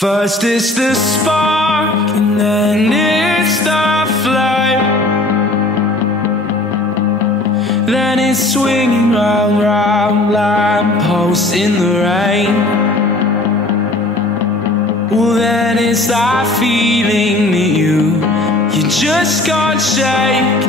First it's the spark, and then it's the flame. Then it's swinging round, round, lampposts in the rain. Well, then it's that feeling that you, you just can't shake.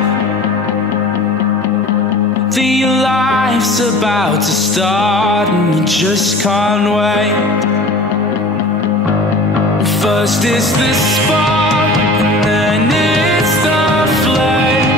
That your life's about to start and you just can't wait. First it's the spark, and then it's the flame.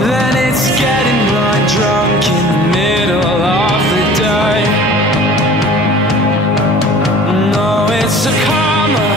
Then it's getting blind drunk in the middle of the day. No, it's a comma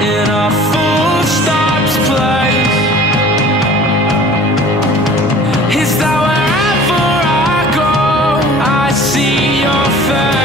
in a full stops place. Is that wherever I go, I see your face?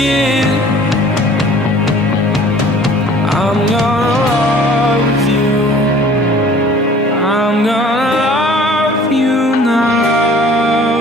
Skin. I'm gonna love you. I'm gonna love you now.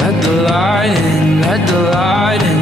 Let the light in, let the light in.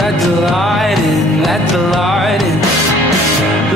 Let the light in, let the light in.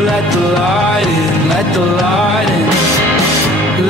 Let the light in, let the light in.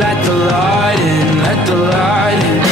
Let the light in, let the light in.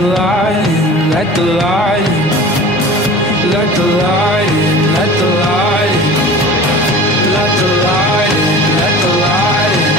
Let the light. Let the light in, let the light in. Let the light in, let the light in.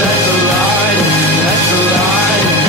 Let the light in, let the light in.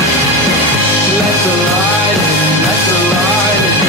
Let the light in, let the light in.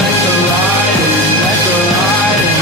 Let the light in, let the light in.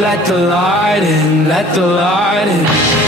Let the light in, let the light in.